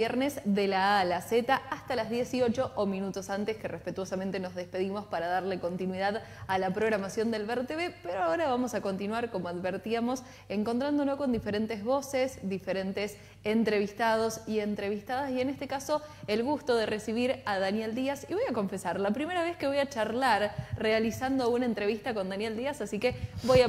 Viernes de la A a la Z hasta las 18 o minutos antes que respetuosamente nos despedimos para darle continuidad a la programación del VerTV, pero ahora vamos a continuar, como advertíamos, encontrándonos con diferentes voces, diferentes entrevistados y entrevistadas. Y en este caso el gusto de recibir a Daniel Díaz. Y voy a confesar, la primera vez que voy a charlar realizando una entrevista con Daniel Díaz, así que voy a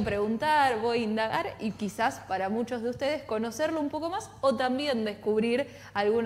preguntar, voy a indagar y quizás para muchos de ustedes conocerlo un poco más o también descubrir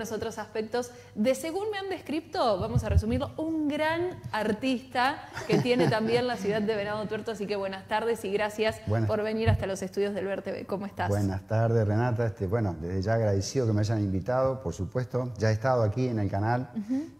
algún otros aspectos de, según me han descrito, vamos a resumirlo, un gran artista que tiene también la ciudad de Venado Tuerto. Así que buenas tardes y gracias por venir hasta los estudios del VerTV. ¿Cómo estás? Buenas tardes, Renata. Este, bueno, desde ya agradecido que me hayan invitado, por supuesto. Ya he estado aquí en el canal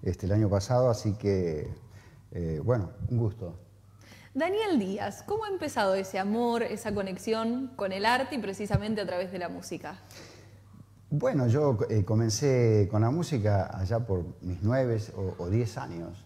este, el año pasado, así que, eh, bueno, un gusto. Daniel Díaz, ¿cómo ha empezado ese amor, esa conexión con el arte y precisamente a través de la música? Bueno, yo eh, comencé con la música allá por mis nueve o, diez años.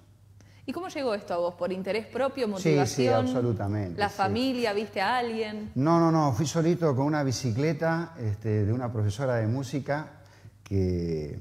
¿Y cómo llegó esto a vos? ¿Por interés propio, motivación? Sí, sí, absolutamente. ¿La familia? ¿Viste a alguien? No, no, no. Fui solito con una bicicleta este, de una profesora de música que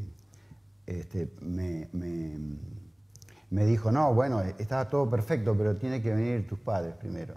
este, me, dijo, no, bueno, estaba todo perfecto, pero tiene que venir tus padres primero.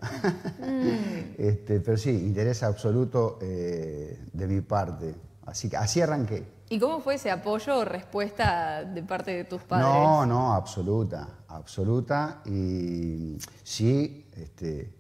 Mm. este, pero sí, interés absoluto eh, de mi parte. Así que así arranqué. ¿Y cómo fue ese apoyo o respuesta de parte de tus padres? No, no, absoluta, absoluta. Y sí, este,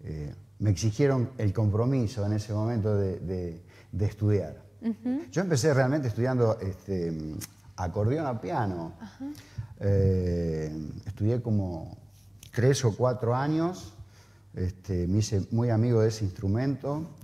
eh, me exigieron el compromiso en ese momento de, estudiar. Yo empecé realmente estudiando este, acordeón a piano. Eh, estudié como tres o cuatro años. Este, me hice muy amigo de ese instrumento.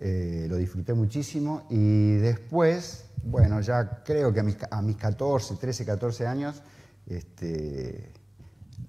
Eh, lo disfruté muchísimo y después, bueno, ya creo que a mis, a mis 14, 13, 14 años, este,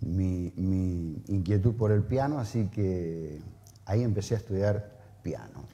mi, inquietud por el piano, así que ahí empecé a estudiar piano.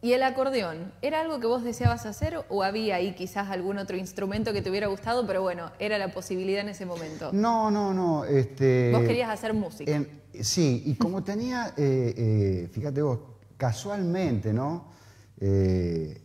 ¿Y el acordeón? ¿Era algo que vos deseabas hacer o había ahí quizás algún otro instrumento que te hubiera gustado, pero bueno, era la posibilidad en ese momento? No, no, no. Este, vos querías hacer música. sí, y como tenía, eh, eh, fíjate vos, casualmente, ¿no? Eh,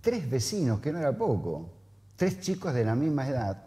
tres vecinos, que no era poco, tres chicos de la misma edad,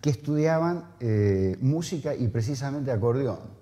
que estudiaban eh, música y precisamente acordeón.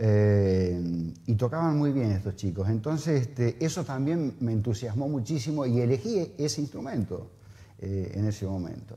Eh, y tocaban muy bien estos chicos. Entonces, este, eso también me entusiasmó muchísimo y elegí ese instrumento en ese momento.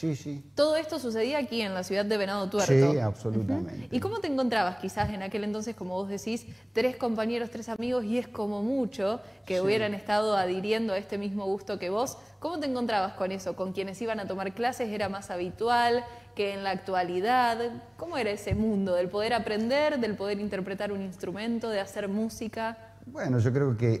Sí, sí. Todo esto sucedía aquí en la ciudad de Venado Tuerto. Sí, absolutamente. ¿Y cómo te encontrabas quizás en aquel entonces, como vos decís, tres compañeros, tres amigos y es como mucho que hubieran estado adhiriendo a este mismo gusto que vos? ¿Cómo te encontrabas con eso? ¿Con quienes iban a tomar clases era más habitual que en la actualidad? ¿Cómo era ese mundo del poder aprender, del poder interpretar un instrumento, de hacer música? Bueno, yo creo que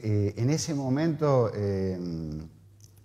eh, en ese momento... Eh,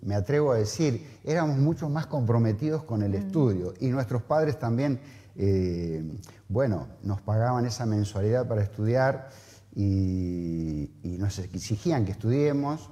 me atrevo a decir, éramos mucho más comprometidos con el mm. estudio y nuestros padres también, eh, bueno, nos pagaban esa mensualidad para estudiar y, nos exigían que estudiemos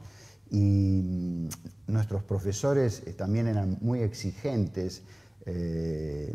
y mm, nuestros profesores eh, también eran muy exigentes, eh,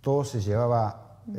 todo se llevaba mm.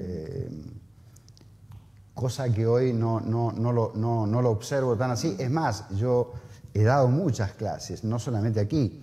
cosa que hoy no, no, lo, no, lo, observo tan así. Es más, yo he dado muchas clases, no solamente aquí,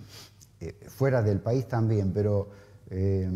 eh, fuera del país también, pero eh,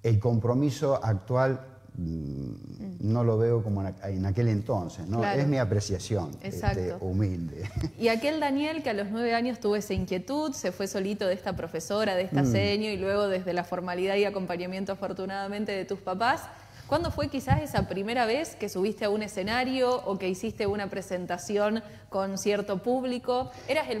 el compromiso actual mm, no lo veo como en aquel entonces, ¿no? Es mi apreciación este, humilde. Y aquel Daniel que a los nueve años tuvo esa inquietud, se fue solito de esta profesora, de esta mm. y luego desde la formalidad y acompañamiento afortunadamente de tus papás, ¿Cuándo fue quizás esa primera vez que subiste a un escenario o que hiciste una presentación con cierto público? ¿Eras el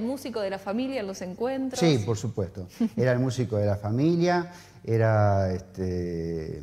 músico de la familia en los encuentros? Sí, por supuesto. Era el músico de la familia, era este,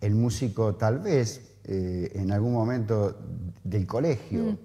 el músico tal vez eh, en algún momento del colegio. Mm.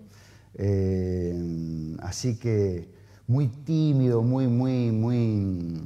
Eh, así que muy tímido, muy, muy, muy...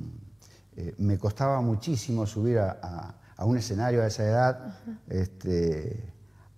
Eh, me costaba muchísimo subir a a un escenario a esa edad este,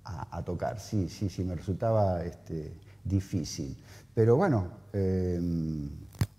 a, tocar. Sí, sí, sí, me resultaba este, difícil. Pero bueno, em,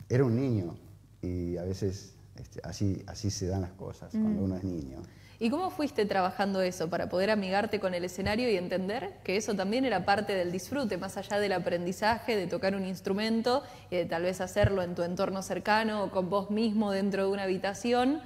era un niño y a veces Este, así, así se dan las cosas cuando uno es niño. ¿Y cómo fuiste trabajando eso para poder amigarte con el escenario y entender que eso también era parte del disfrute, más allá del aprendizaje, de tocar un instrumento y de tal vez hacerlo en tu entorno cercano o con vos mismo dentro de una habitación?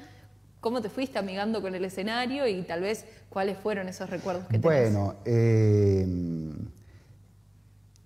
¿Cómo te fuiste amigando con el escenario y tal vez cuáles fueron esos recuerdos que tenés? Bueno, eh,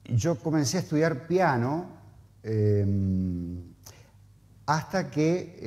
yo comencé a estudiar piano. Eh, hasta que,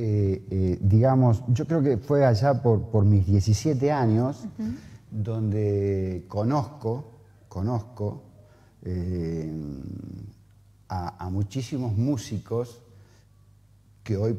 eh, digamos, yo creo que fue allá por, mis 17 años donde conozco, conozco a, muchísimos músicos que hoy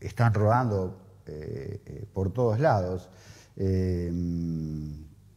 están rodando por todos lados.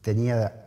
tenía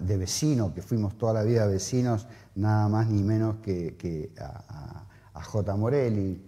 de vecino, que fuimos toda la vida vecinos, nada más ni menos que, a J. Morelli.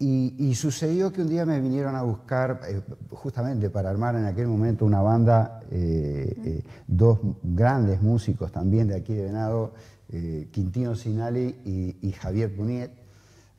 Y, sucedió que un día me vinieron a buscar, eh, justamente para armar en aquel momento una banda, eh, eh, dos grandes músicos también de aquí de Venado, Quintino Sinali y, Javier Puniet.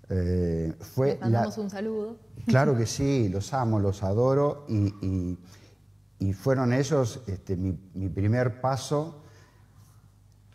Fue Les mandamos un saludo. Claro que sí, los amo, los adoro y, fueron ellos este, mi, mi primer paso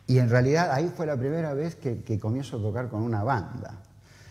y en realidad ahí fue la primera vez que, comienzo a tocar con una banda.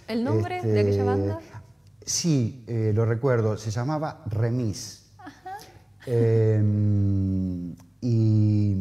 ¿El nombre de aquella este, banda? Sí, eh, lo recuerdo, se llamaba Remis. Em, y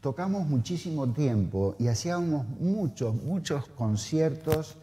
tocamos muchísimo tiempo y hacíamos muchos, muchos conciertos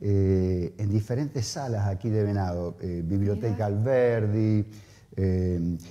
eh, en diferentes salas aquí de Venado. Eh, Biblioteca Alberdi,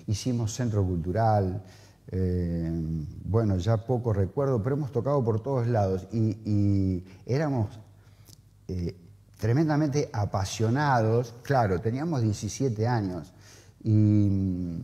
hicimos Centro Cultural. Eh, bueno, ya poco recuerdo, pero hemos tocado por todos lados y, éramos eh, tremendamente apasionados. Claro, teníamos 17 años y,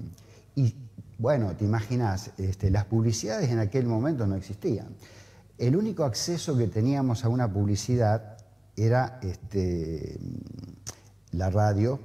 bueno, te imaginas, este, las publicidades en aquel momento no existían. El único acceso que teníamos a una publicidad era este, la radio.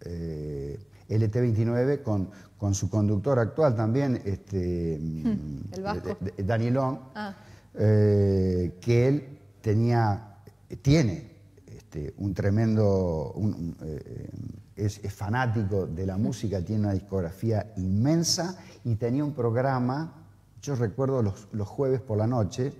Eh, LT29 con, con su conductor actual también, este, ¿El Vasco? Dani Long, ah. eh, que él tenía, tiene este, un tremendo, eh, es, fanático de la música, tiene una discografía inmensa y tenía un programa, yo recuerdo los, los jueves por la noche,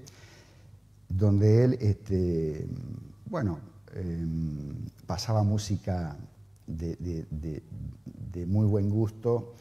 donde él, este, bueno, em, pasaba música de, muy buen gusto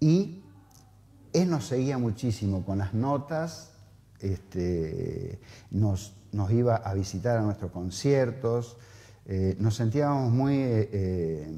y él nos seguía muchísimo con las notas, este, nos, iba a visitar a nuestros conciertos, eh, nos sentíamos muy, eh,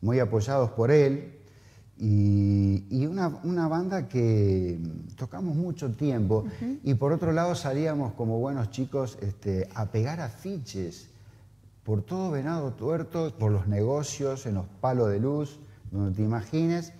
muy apoyados por él y, una, banda que tocamos mucho tiempo y por otro lado salíamos como buenos chicos este, a pegar afiches por todo Venado Tuerto, por los negocios, en los palos de luz, donde te imagines,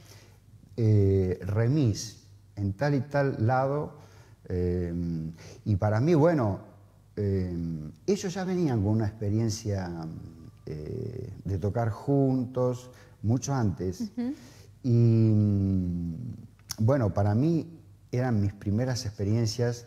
eh, remis en tal y tal lado. Eh, y para mí, bueno, eh, ellos ya venían con una experiencia de tocar juntos, mucho antes. Y bueno, para mí eran mis primeras experiencias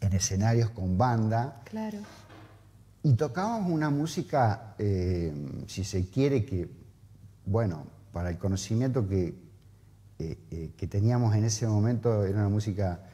en escenarios con banda. Claro. Y tocábamos una música, eh, si se quiere, que, bueno, para el conocimiento que, eh, eh, que teníamos en ese momento era una música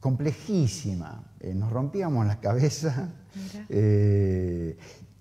complejísima. nos rompíamos la cabeza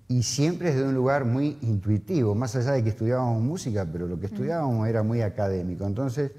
y siempre desde un lugar muy intuitivo, más allá de que estudiábamos música, pero lo que estudiábamos era muy académico. Entonces,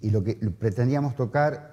y lo que pretendíamos tocar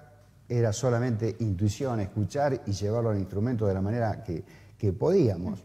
era solamente intuición, escuchar y llevarlo al instrumento de la manera que, podíamos.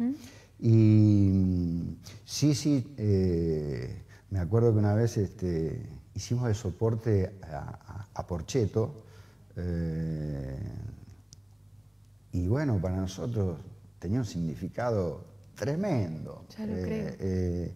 Y sí, sí, eh, me acuerdo que una vez este, hicimos el soporte a, Porcheto. Eh, y bueno, para nosotros tenía un significado tremendo. Ya lo creo. Eh,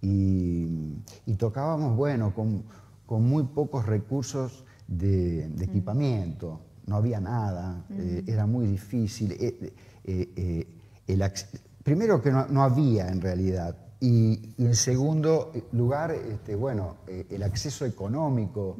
y, tocábamos, bueno, con, con muy pocos recursos de, equipamiento, no había nada, eh, era muy difícil. Eh, eh, primero que no, había en realidad, y, en segundo lugar, este, bueno, el acceso económico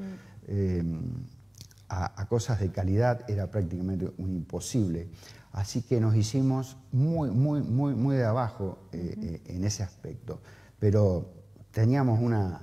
a, cosas de calidad era prácticamente un imposible. Así que nos hicimos muy, muy, muy, muy de abajo eh, eh, en ese aspecto. Pero teníamos una,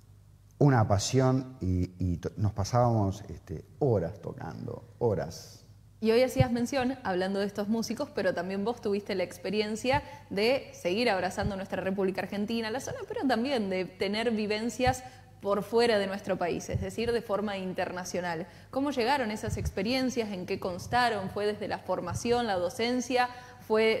una pasión y, nos pasábamos este, horas tocando, horas. Y hoy hacías mención, hablando de estos músicos, pero también vos tuviste la experiencia de seguir abrazando nuestra República Argentina, la zona, pero también de tener vivencias por fuera de nuestro país, es decir, de forma internacional. ¿Cómo llegaron esas experiencias? ¿En qué constaron? ¿Fue desde la formación, la docencia? ¿Fue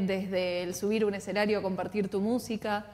desde el subir un escenario a compartir tu música?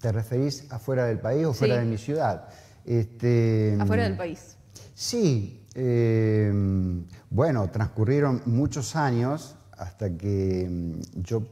¿Te referís afuera del país o fuera de mi ciudad? Este, afuera del país. Sí. Eh, bueno, transcurrieron muchos años hasta que mm, yo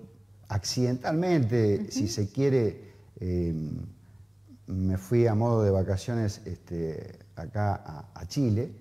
accidentalmente, si se quiere, eh, me fui a modo de vacaciones este, acá a, Chile.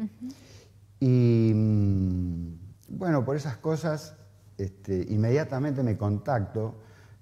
Y mm, bueno, por esas cosas, este, inmediatamente me contacto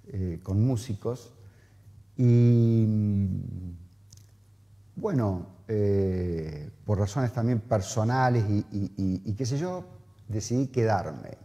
eh, con músicos y mm, bueno, eh, por razones también personales y qué sé yo, decidí quedarme.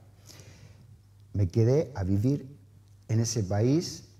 Me quedé a vivir en ese país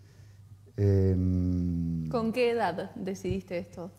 Em, ¿Con qué edad decidiste esto?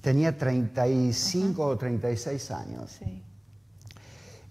Tenía 35 o 36 años. Sí.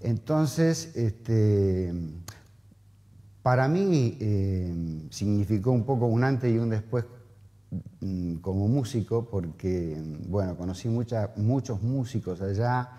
Entonces, este, para mí em, significó un poco un antes y un después mm, como músico, porque, bueno, conocí muchos músicos allá,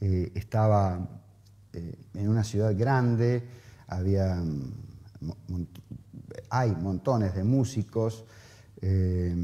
eh, estaba eh, en una ciudad grande, había mm, hay montones de músicos. Eh,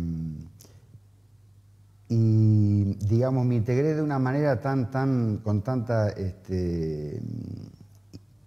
y digamos, me integré de una manera tan, tan, con tanta este,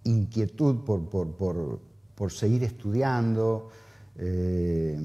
inquietud por, seguir estudiando. Eh,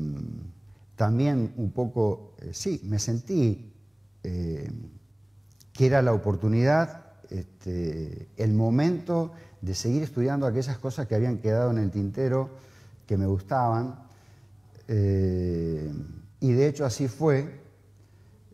también un poco, eh, sí, me sentí que era la oportunidad, este, el momento de seguir estudiando aquellas cosas que habían quedado en el tintero que me gustaban. Eh, y de hecho así fue.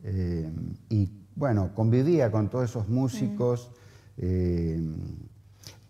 Eh, y bueno, convivía con todos esos músicos. Eh,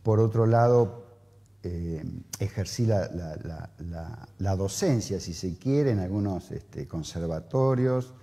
por otro lado, ejercí la, docencia, si se quiere, en algunos este, conservatorios.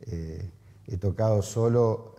he tocado solo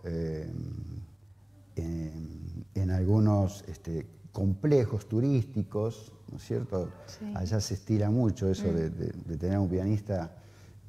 en, algunos este, complejos turísticos, ¿no es cierto? Allá se estira mucho eso de, mm. tener un pianista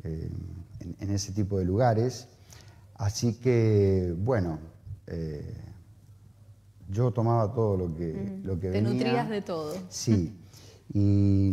eh, en, ese tipo de lugares. Así que, bueno, eh, yo tomaba todo lo que, lo que Te nutrías de todo. Sí. Y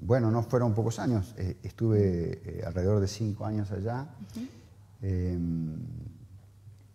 bueno, no fueron pocos años, eh, estuve alrededor de cinco años allá.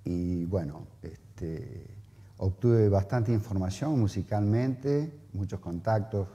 y bueno, este, obtuve bastante información musicalmente, muchos contactos,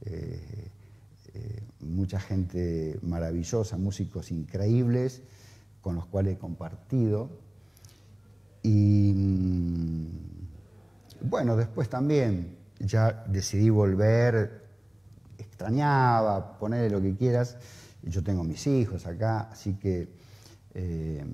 eh, eh, mucha gente maravillosa, músicos increíbles con los cuales he compartido. Y mm, bueno, después también ya decidí volver, extrañaba, ponerle lo que quieras. Yo tengo mis hijos acá, así que eh,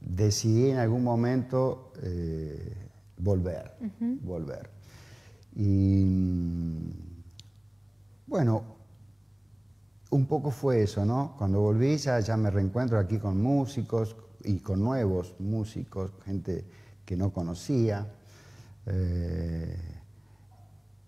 decidí en algún momento volver, volver. Y bueno, un poco fue eso, ¿no? Cuando volví ya, ya me reencuentro aquí con músicos y con nuevos músicos, gente que no conocía. Eh,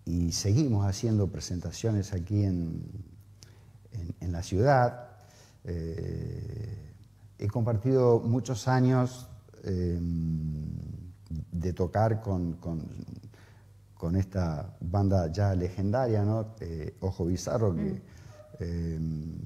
y seguimos haciendo presentaciones aquí en, en, la ciudad. Eh, he compartido muchos años de tocar con, con, esta banda ya legendaria, ¿no? Eh, Ojo Bizarro, que, mm. em,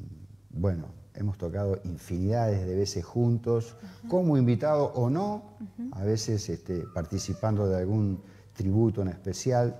bueno, hemos tocado infinidades de veces juntos, como invitado o no, a veces este, participando de algún tributo en especial.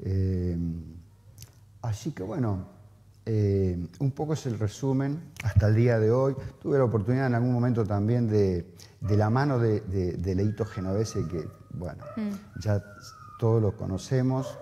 Em, así que bueno, eh, un poco es el resumen hasta el día de hoy. Tuve la oportunidad en algún momento también de, de la mano de, de, Leito Genovese, que bueno, mm. ya todos lo conocemos.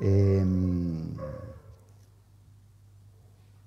Em,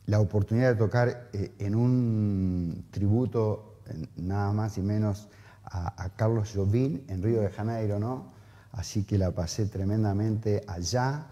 la oportunidad de tocar eh, en un tributo nada más y menos a, Carlos Jobim en Río de Janeiro, ¿no? Así que la pasé tremendamente allá,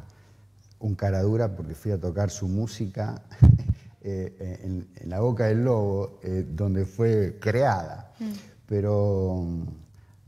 un cara dura porque fui a tocar su música eh, en, la boca del lobo, eh, donde fue creada. Mm. Pero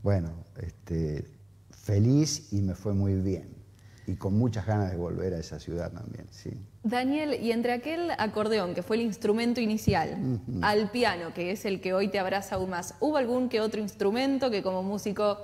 bueno, este, feliz y me fue muy bien. Y con muchas ganas de volver a esa ciudad también, sí. Daniel, y entre aquel acordeón, que fue el instrumento inicial, al piano, que es el que hoy te abraza aún más, ¿hubo algún que otro instrumento que como músico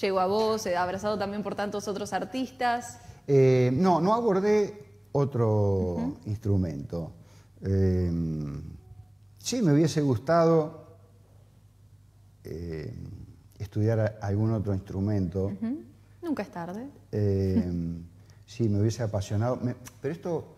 llegó a vos, ha abrazado también por tantos otros artistas? Eh, no, no abordé otro instrumento. Eh, sí, me hubiese gustado eh, estudiar algún otro instrumento. Nunca es tarde. sí, me hubiese apasionado. pero esto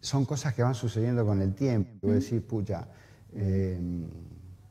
son cosas que van sucediendo con el tiempo. Voy a decir, pucha, em,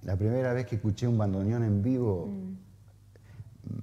la primera vez que escuché un bandoneón en vivo, mm.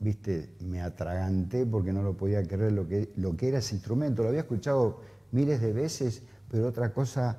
viste, me atraganté porque no lo podía creer lo que, lo que era ese instrumento. Lo había escuchado miles de veces, pero otra cosa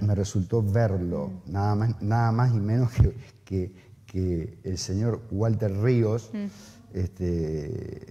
me resultó verlo, mm. nada, más, nada más y menos que, que, el señor Walter Ríos, mm. este,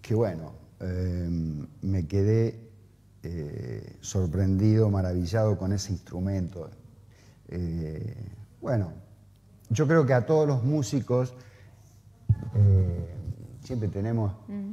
que bueno, em, me quedé eh, sorprendido, maravillado con ese instrumento. Eh, bueno, yo creo que a todos los músicos eh, siempre tenemos mm.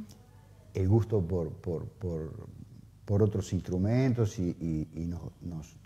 el gusto por, por, otros instrumentos y, nos,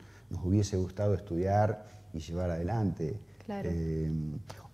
hubiese gustado estudiar y llevar adelante.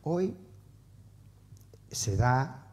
Hoy se da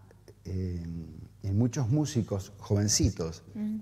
en muchos músicos jovencitos. Mm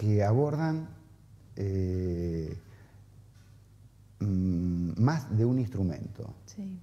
que abordan eh, mm, más de un instrumento.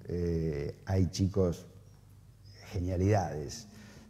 Eh, hay chicos, genialidades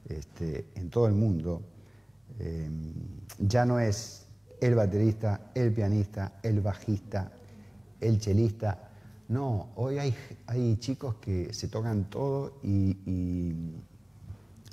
este, en todo el mundo. Eh, ya no es el baterista, el pianista, el bajista, el chelista. No, hoy hay, hay chicos que se tocan todo y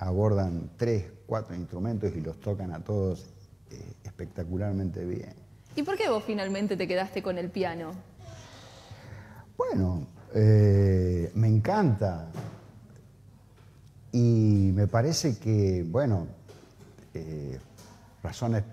abordan tres, cuatro instrumentos y los tocan a todos eh, espectacularmente bien. ¿Y por qué vos finalmente te quedaste con el piano? Bueno, eh, me encanta. Y me parece que, bueno, eh, razones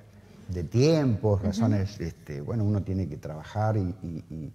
de tiempo, razones, este, bueno, uno tiene que trabajar y,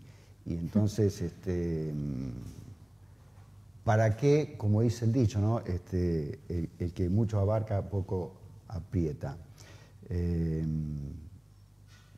entonces, este, ¿para qué, como dice el dicho, ¿no? este, el que mucho abarca, poco aprieta? Eh,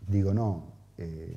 digo, no, eh,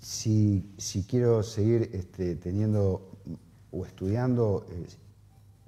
si, quiero seguir este, teniendo o estudiando, eh,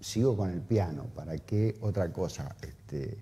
sigo con el piano, ¿para qué otra cosa? Este,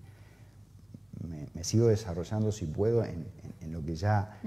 me, sigo desarrollando si puedo en, lo que ya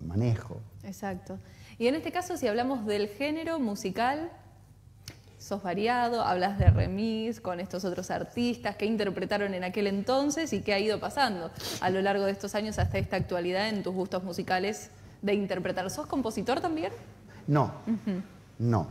manejo. Exacto. Y en este caso, si hablamos del género musical, sos variado, hablas de remix con estos otros artistas que interpretaron en aquel entonces y qué ha ido pasando a lo largo de estos años hasta esta actualidad en tus gustos musicales de interpretar. ¿Sos compositor también? No, no.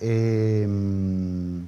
Em,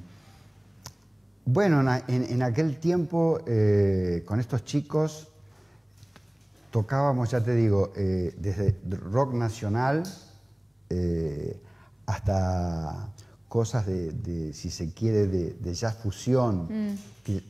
bueno, en, aquel tiempo eh, con estos chicos tocábamos, ya te digo, eh, desde rock nacional eh, hasta cosas de, si se quiere, de, jazz fusión. Mm. Que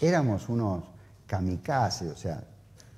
éramos unos kamikazes, o sea,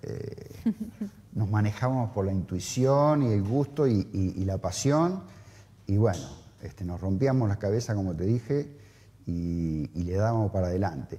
eh, nos manejábamos por la intuición y el gusto y, la pasión. Y bueno, este, nos rompíamos la cabeza, como te dije, y, le dábamos para adelante.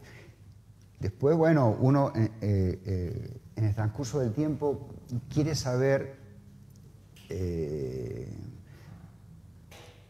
Después, bueno, uno eh, eh, en el transcurso del tiempo quiere saber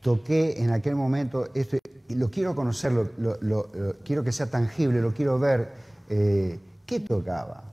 toqué en aquel momento esto, y lo quiero conocer, lo, quiero que sea tangible, lo quiero ver. Eh, ¿Qué tocaba?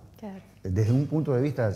Desde un punto de vista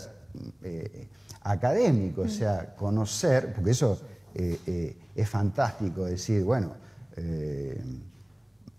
eh, académico, o sea, conocer, porque eso eh, es fantástico, decir, bueno,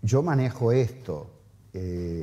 yo manejo esto,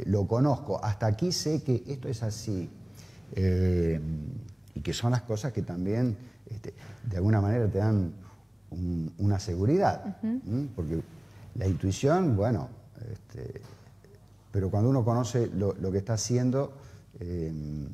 lo conozco, hasta aquí sé que esto es así, y que son las cosas que también, este, de alguna manera, te dan una seguridad, porque la intuición, bueno, este, pero cuando uno conoce lo, que está haciendo, em,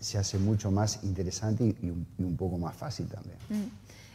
se hace mucho más interesante y, un, poco más fácil también. Mm.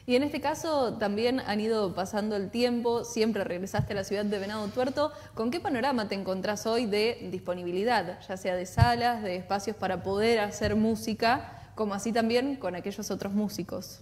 Y en este caso también han ido pasando el tiempo, siempre regresaste a la ciudad de Venado Tuerto. ¿Con qué panorama te encontrás hoy de disponibilidad, ya sea de salas, de espacios para poder hacer música, como así también con aquellos otros músicos?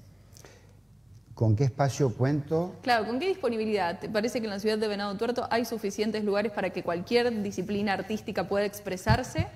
¿Con qué espacio cuento? Claro, ¿con qué disponibilidad? ¿Te parece que en la ciudad de Venado Tuerto hay suficientes lugares para que cualquier disciplina artística pueda expresarse?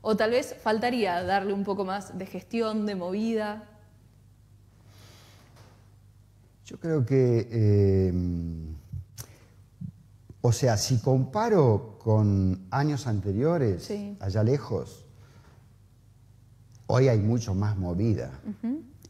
¿O tal vez faltaría darle un poco más de gestión, de movida? Yo creo que, eh, o sea, si comparo con años anteriores, allá lejos, hoy hay mucho más movida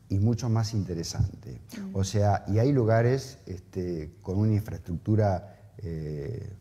y mucho más interesante. Mm. O sea, y hay lugares este, con una infraestructura eh,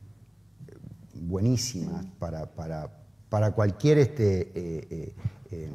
buenísima mm. para, cualquier este, eh, eh,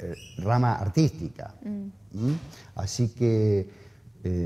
em, rama artística. Mm. Así que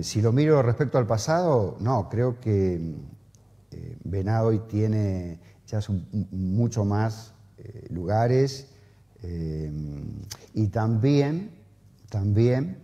si lo miro respecto al pasado, no, creo que Venado hoy tiene ya mucho más lugares y también también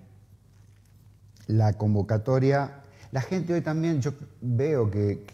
la convocatoria. La gente hoy también, yo veo que,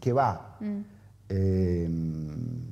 que, va. Mm. Em,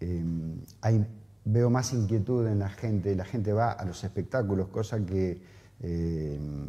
em, veo más inquietud en la gente, la gente va a los espectáculos, cosa que em,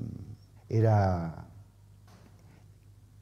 era,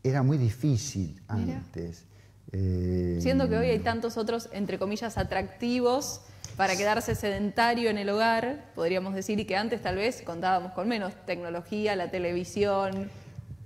era muy difícil antes. Siendo que hoy hay tantos otros, entre comillas, atractivos para quedarse sedentario en el hogar, podríamos decir, y que antes tal vez contábamos con menos tecnología, la televisión.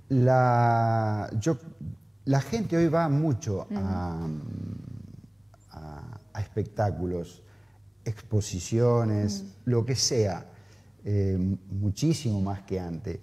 La, yo, la gente hoy va mucho a, espectáculos, exposiciones, lo que sea, eh, muchísimo más que antes.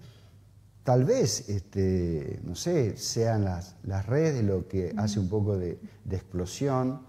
Tal vez, este, no sé, sean las, las redes lo que hace un poco de, explosión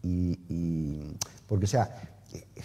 y porque, o sea,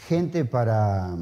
gente para,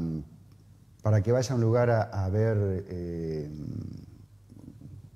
para que vaya a un lugar a, ver eh,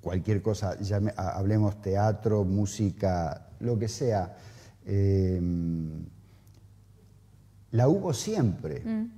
cualquier cosa, ya hablemos teatro, música, lo que sea, eh, la hubo siempre. Mm.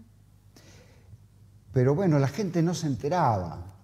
Pero bueno, la gente no se enteraba.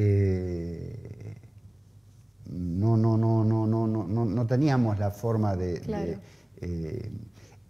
Eh, no, no, no, no, no, no, no, teníamos la forma de,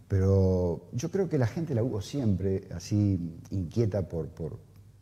pero yo creo que la gente la hubo siempre así inquieta por, por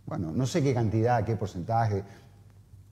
bueno, no sé qué cantidad, qué porcentaje,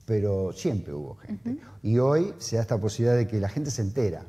pero siempre hubo gente. Y hoy se da esta posibilidad de que la gente se entera.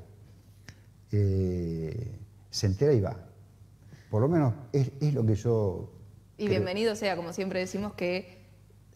Eh, se entera y va. Por lo menos es, es lo que yo... Y bienvenido sea, como siempre decimos, que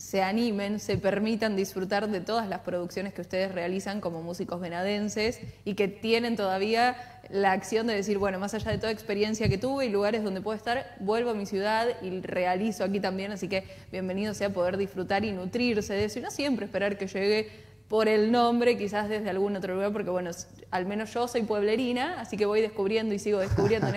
se animen, se permitan disfrutar de todas las producciones que ustedes realizan como músicos venadenses y que tienen todavía la acción de decir, bueno, más allá de toda experiencia que tuve y lugares donde puedo estar, vuelvo a mi ciudad y realizo aquí también, así que bienvenido sea poder disfrutar y nutrirse de eso y no siempre esperar que llegue por el nombre, quizás desde algún otro lugar, porque bueno, al menos yo soy pueblerina, así que voy descubriendo y sigo descubriendo en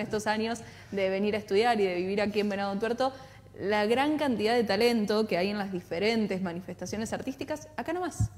estos años de venir a estudiar y de vivir aquí en Venado Tuerto, la gran cantidad de talento que hay en las diferentes manifestaciones artísticas acá nomás.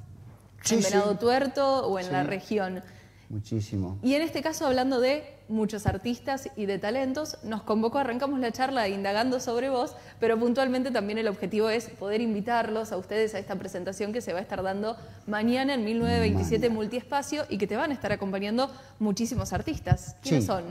en Venado Tuerto o en la región. Muchísimo. Y en este caso, hablando de muchos artistas y de talentos, nos convocó, arrancamos la charla indagando sobre vos, pero puntualmente también el objetivo es poder invitarlos a ustedes a esta presentación que se va a estar dando mañana en 1927 Multiespacio y que te van a estar acompañando muchísimos artistas. ¿Quiénes son?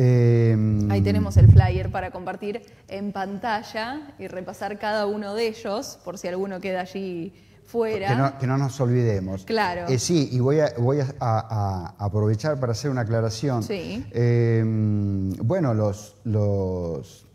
Em, Ahí tenemos el flyer para compartir en pantalla y repasar cada uno de ellos, por si alguno queda allí fuera. Que no, nos olvidemos. Claro. Eh, sí, y voy, a, voy a, aprovechar para hacer una aclaración. Sí. Em, bueno, los, los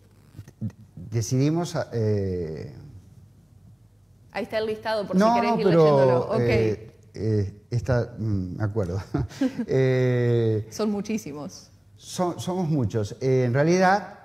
decidimos... Eh, Ahí está el listado, por si querés ir leyéndolo. Eh, está, mm, me acuerdo. Son muchísimos somos muchos. Eh, en realidad,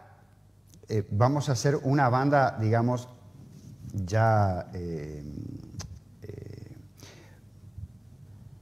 eh, vamos a hacer una banda, digamos, ya... Eh,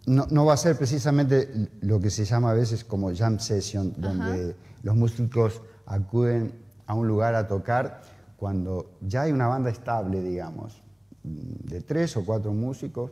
no, va a ser precisamente lo que se llama a veces como jam session, donde los músicos acuden a un lugar a tocar cuando ya hay una banda estable, digamos, de tres o cuatro músicos,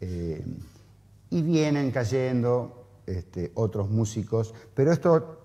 y vienen cayendo este, otros músicos, pero esto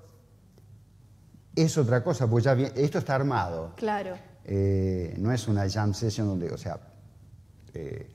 es otra cosa, pues ya esto está armado. Claro. eh, no es una jam session donde, o sea, eh,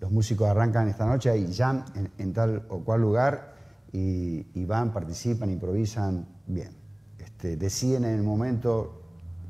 los músicos arrancan esta noche, hay jam en, tal o cual lugar y, van, participan, improvisan, bien. Este, deciden en el momento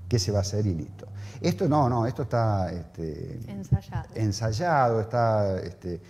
qué se va a hacer y listo. Esto no, no, esto está este, ensayado. ensayado, está este,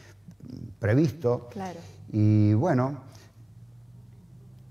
previsto. Claro. Y bueno,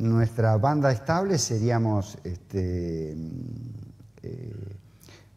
nuestra banda estable seríamos este, eh,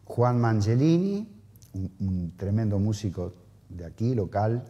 Juan Mangelini, un, tremendo músico de aquí, local,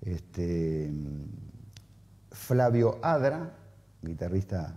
este, Flavio Adra, guitarrista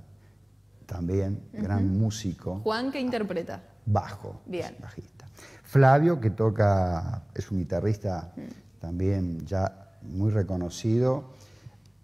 también, gran músico. Juan, ¿qué interpreta? Bajo, Bien. bajista. Flavio, que toca, es un guitarrista también ya muy reconocido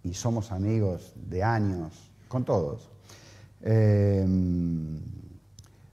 y somos amigos de años, con todos. Em,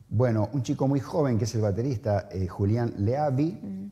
bueno, un chico muy joven que es el baterista, eh, Julián Leavi,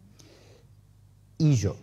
y yo.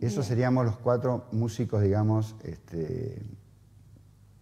Esos seríamos los cuatro músicos, digamos, este,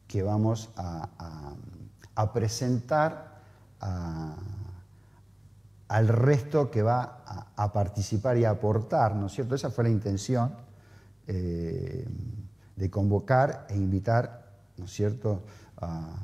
que vamos a, presentar al resto que va a, participar y a aportar, ¿no es cierto? Esa fue la intención eh, de convocar e invitar, ¿no es cierto?, a,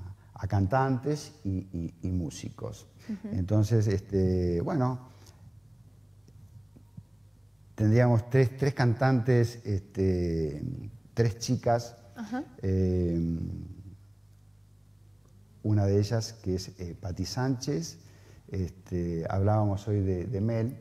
cantantes y, músicos. Entonces, este, bueno, tendríamos tres, cantantes, este, tres chicas, eh, una de ellas que es eh, Patti Sánchez, este, hablábamos hoy de, Mel.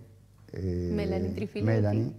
Eh, Melanie Melanie.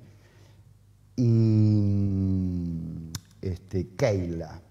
Y este, Keila,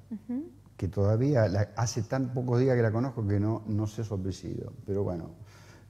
que todavía hace tan pocos días que la conozco que no, no sé su apellido, pero bueno.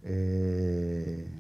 Eh,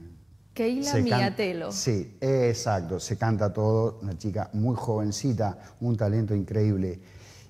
Keila Miatelo. Sí, exacto, se canta todo, una chica muy jovencita, un talento increíble.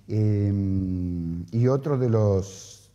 Em, y otro de los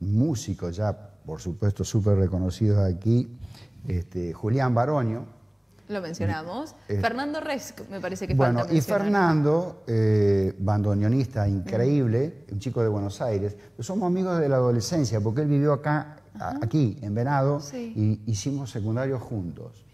músicos ya, por supuesto, súper reconocidos aquí, este, Julián Baroño, lo mencionamos. Eh, Fernando Resk, me parece que bueno, falta y Fernando, eh, bandoneonista increíble, un chico de Buenos Aires. Somos amigos de la adolescencia, porque él vivió acá, aquí, en Venado, y hicimos secundario juntos.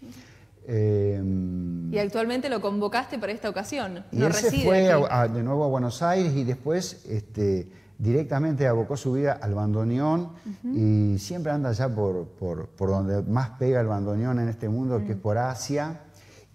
y actualmente lo convocaste para esta ocasión. Y él se fue de nuevo a Buenos Aires y después este, directamente abocó su vida al bandoneón y siempre anda allá por, por, donde más pega el bandoneón en este mundo, que es por Asia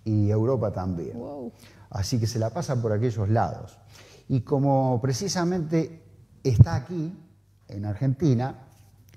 y Europa también. Así que se la pasa por aquellos lados. Y como precisamente está aquí, en Argentina,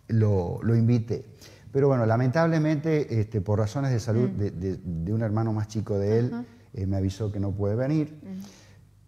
lo, invité. Pero bueno, lamentablemente, este, por razones de salud mm. de, un hermano más chico de él, eh, me avisó que no puede venir.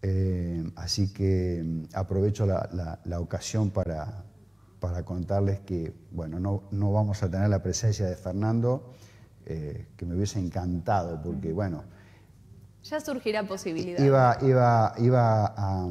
Eh, así que mm, aprovecho la, ocasión para, para, contarles que, bueno, no, no, vamos a tener la presencia de Fernando, eh, que me hubiese encantado, porque, bueno... Ya surgirá posibilidad. Iba, iba, iba a,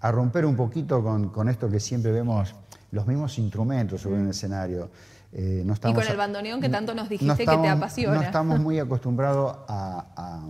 a, romper un poquito con, con, esto que siempre vemos, los mismos instrumentos sobre un escenario. Eh, no estamos, y con el bandoneón que tanto nos dijiste que te apasiona. No estamos muy acostumbrados a,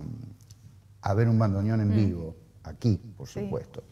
a ver un bandoneón en mm. vivo aquí, por supuesto.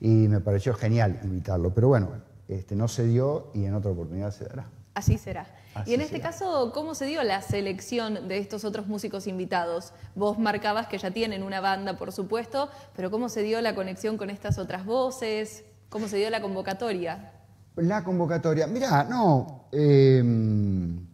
Y me pareció genial invitarlo, pero bueno, este, no se dio y en otra oportunidad se dará. Así será. y en este caso, ¿cómo se dio la selección de estos otros músicos invitados? Vos marcabas que ya tienen una banda, por supuesto, pero ¿cómo se dio la conexión con estas otras voces? ¿Cómo se dio la convocatoria? La convocatoria, mira, no. Em,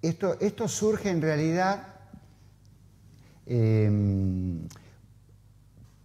esto, esto surge en realidad. Em,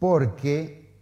porque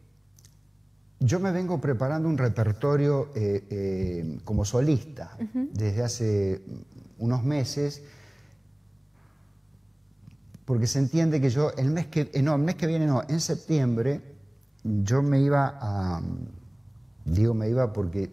yo me vengo preparando un repertorio eh, eh, como solista desde hace unos meses, porque se entiende que yo el mes que, eh, no, el mes que viene, no, en septiembre, yo me iba a, digo me iba porque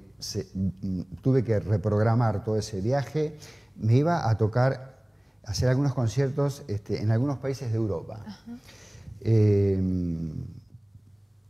tuve que reprogramar todo ese viaje, me iba a tocar, hacer algunos conciertos este, en algunos países de Europa. Eh,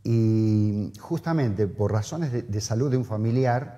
y justamente por razones de, salud de un familiar,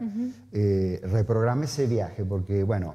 eh, reprogramé ese viaje porque, bueno,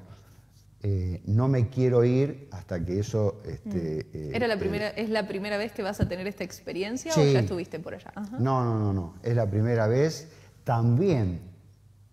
eh, no me quiero ir hasta que eso... Este, mm. ¿Era la primera, ¿Es la primera vez que vas a tener esta experiencia o ya estuviste por allá? No, no, no, no. Es la primera vez. También,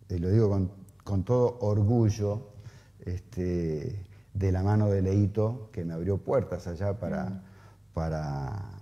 lo digo con, todo orgullo, este, de la mano de Leito, que me abrió puertas allá para, para,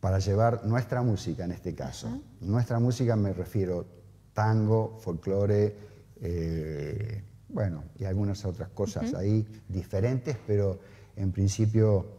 para llevar nuestra música en este caso. Nuestra música me refiero tango, folclore, eh, bueno, y algunas otras cosas ahí diferentes, pero en principio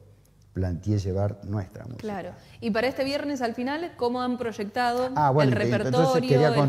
planteé llevar nuestra música. Claro. Y para este viernes al final, ¿cómo han proyectado Ah, bueno, el repertorio, el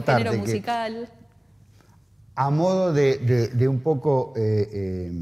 género que- musical? A modo de, de- de un poco, eh, eh,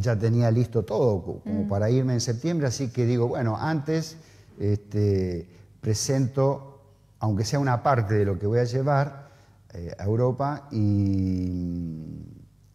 ya tenía listo todo co- como para irme en septiembre, así que digo, bueno, antes este, presento, aunque sea una parte de lo que voy a llevar eh, a Europa y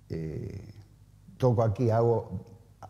eh, toco aquí, hago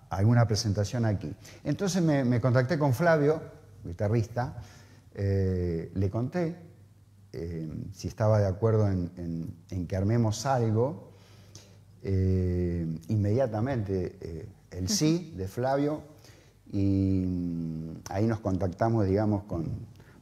alguna presentación aquí. Entonces me, me contacté con Flavio, guitarrista, eh, le conté si estaba de acuerdo en, en- en que armemos algo. Eh, inmediatamente eh, el sí de Flavio y mm, ahí nos contactamos, digamos, con,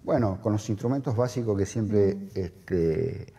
bueno, con los instrumentos básicos que siempre este,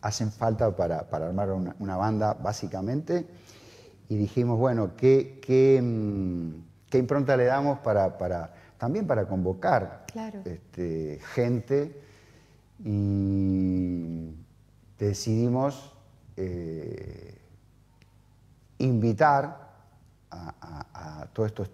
hacen falta para, para armar una, una banda, básicamente. Y dijimos, bueno, ¿qué, qué, mm, qué impronta le damos para, para- también para convocar Claro. este, gente? Y decidimos eh, invitar a, a, a todos estos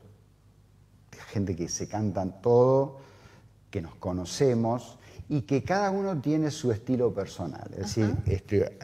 gente que se cantan todo, que nos conocemos y que cada uno tiene su estilo personal. Es decir, este,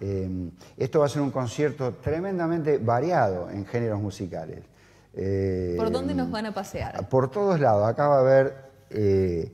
eh, esto va a ser un concierto tremendamente variado en géneros musicales. Eh, ¿Por dónde nos van a pasear? Por todos lados. Acá va a haber, eh,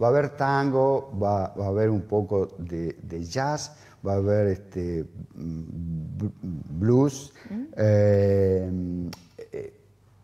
va a haber tango, va, va a haber un poco de, de jazz, va a haber este, mm, bl- blues, eh, eh,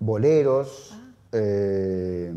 boleros, eh,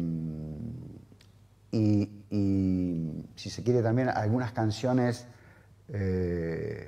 y, y, si se quiere también algunas canciones eh,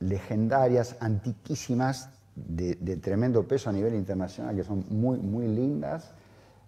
legendarias, antiquísimas, de, de tremendo peso a nivel internacional, que son muy, muy lindas.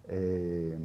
Eh,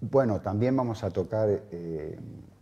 bueno, también vamos a tocar eh,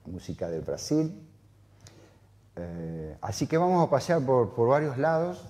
música del Brasil. Eh, así que vamos a pasear por, por varios lados.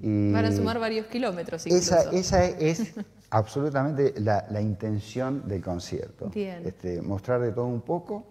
Y Van a sumar varios kilómetros incluso. esa, esa es absolutamente la, la intención del concierto. Bien. Este, mostrar de todo un poco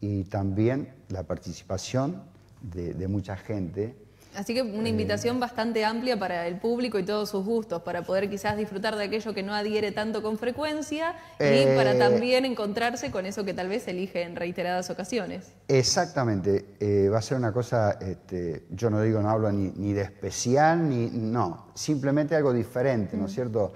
y también la participación de, de mucha gente. Así que una invitación bastante amplia para el público y todos sus gustos, para poder quizás disfrutar de aquello que no adhiere tanto con frecuencia y Eh, para también encontrarse con eso que tal vez elige en reiteradas ocasiones. Exactamente, eh, va a ser una cosa, este, yo no digo, no hablo ni, ni de especial, ni no, simplemente algo diferente, ¿no es cierto?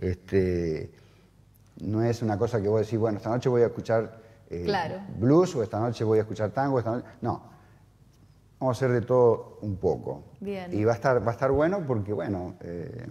Este, no es una cosa que voy a decir, bueno, esta noche voy a escuchar eh, Claro. blues o esta noche voy a escuchar tango, esta noche- no, vamos a hacer de todo un poco. Bien. Y va a estar, va a estar bueno porque, bueno, eh,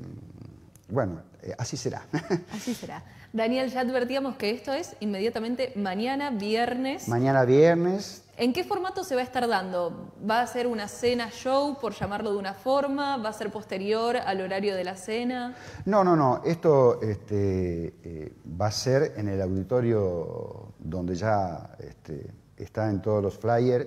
bueno, eh, así será. Así será. Daniel, ya advertíamos que esto es inmediatamente mañana, viernes. Mañana viernes, ¿En qué formato se va a estar dando? ¿Va a ser una cena show, por llamarlo de una forma? ¿Va a ser posterior al horario de la cena? No, no, no. Esto este, eh, va a ser en el auditorio donde ya este, está en todos los flyers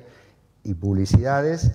y publicidades.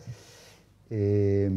Eh,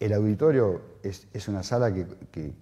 el auditorio es, es una sala que, que-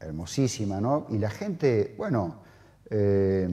hermosísima, ¿no? Y la gente, bueno, eh,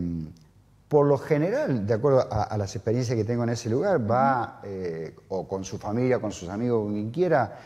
por lo general, de acuerdo a, a las experiencias que tengo en ese lugar, va eh, o con su familia, con sus amigos, con quien quiera,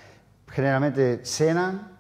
generalmente cenan.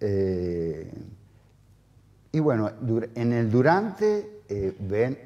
eh, y bueno, en el durante ven,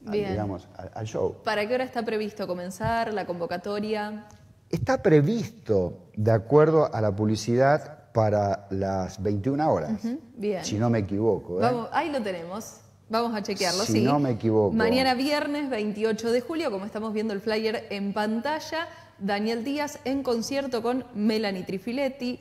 Bien. digamos, al- al show. ¿Para qué hora está previsto comenzar la convocatoria? Está previsto, de acuerdo a la publicidad, para las 21 horas. Bien. Si no me equivoco. ¿eh? Vamos, ahí lo tenemos. Vamos a chequearlo, Si sí. no me equivoco. Mañana viernes 28 de julio, como estamos viendo el flyer en pantalla, Daniel Díaz en concierto con Melanie Trifiletti,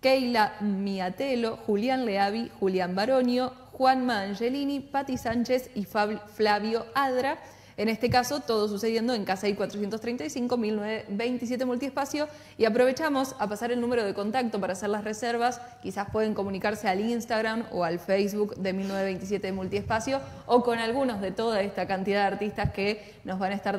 Keila Miatelo, Julián Leavi, Julián Baronio, Juanma Angelini, Patti Sánchez y Flavio Adra. En este caso, todo sucediendo en Casa I 435, 1927 multiespacio. Y aprovechamos a pasar el número de contacto para hacer las reservas. Quizás pueden comunicarse al Instagram o al Facebook de 1927 multiespacio o con algunos de toda esta cantidad de artistas que nos van a estar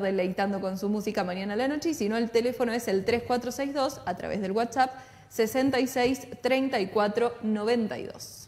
deleitando con su música mañana a la noche. Y si no, el teléfono es el 3462 a través del WhatsApp 66 34 92.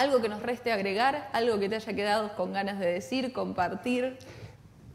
¿Algo que nos reste agregar? ¿Algo que te haya quedado con ganas de decir, compartir?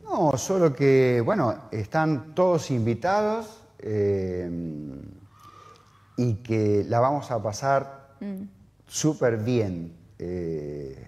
No, solo que, bueno, están todos invitados eh, y que la vamos a pasar mm. súper bien. Eh,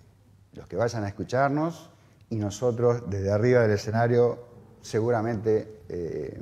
los que vayan a escucharnos y nosotros desde arriba del escenario seguramente eh,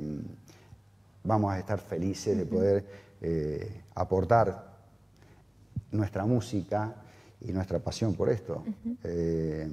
vamos a estar felices de poder aportar nuestra música y nuestra pasión por esto. Eh,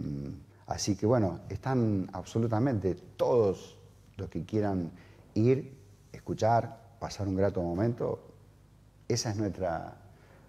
así que bueno, están absolutamente todos los que quieran ir, escuchar, pasar un grato momento. Esa es nuestra,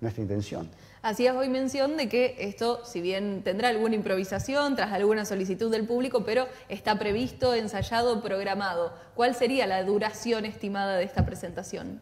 nuestra intención. Hacías hoy mención de que esto, si bien tendrá alguna improvisación tras alguna solicitud del público, pero está previsto, ensayado, programado. ¿Cuál sería la duración estimada de esta presentación?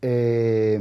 Eh,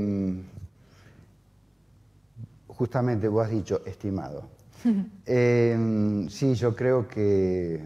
justamente vos has dicho estimado. Em, sí, yo creo que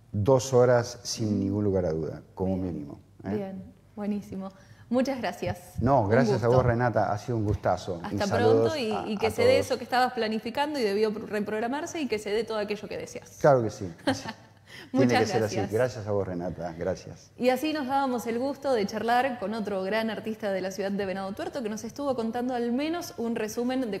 dos horas sin ningún lugar a duda, como mínimo. ¿eh? Bien, buenísimo. Muchas gracias. No, gracias a vos, Renata. Ha sido un gustazo. Hasta pronto y, que se dé eso que estabas planificando y debió reprogramarse y que se dé todo aquello que deseas. Claro que sí. Tiene que ser así. Gracias a vos, Renata. Gracias. Y así nos dábamos el gusto de charlar con otro gran artista de la ciudad de Venado Tuerto que nos estuvo contando al menos un resumen de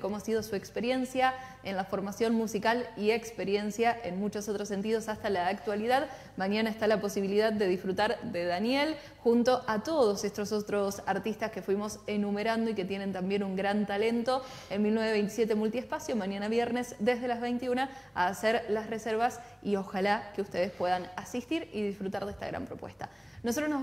cómo ha sido su experiencia en la formación musical y experiencia en muchos otros sentidos hasta la actualidad. Mañana está la posibilidad de disfrutar de Daniel junto a todos estos otros artistas que fuimos enumerando y que tienen también un gran talento en 1927 Multiespacio, mañana viernes desde las 21 a hacer las reservas y ojalá que puedan asistir y disfrutar de esta gran propuesta. Nosotros nos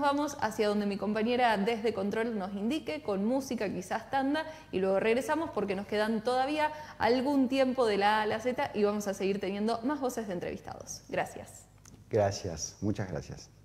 vamos hacia donde mi compañera desde Control nos indique, con música quizás tanda, y luego regresamos porque nos quedan todavía algún tiempo de la A a la Z y vamos a seguir teniendo más voces de entrevistados. Gracias. Gracias, muchas gracias.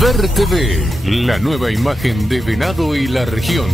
Ver TV, la nueva imagen de Venado y la región.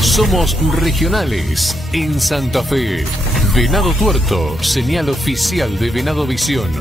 Somos regionales en Santa Fe. Venado Tuerto, señal oficial de Venado Visión.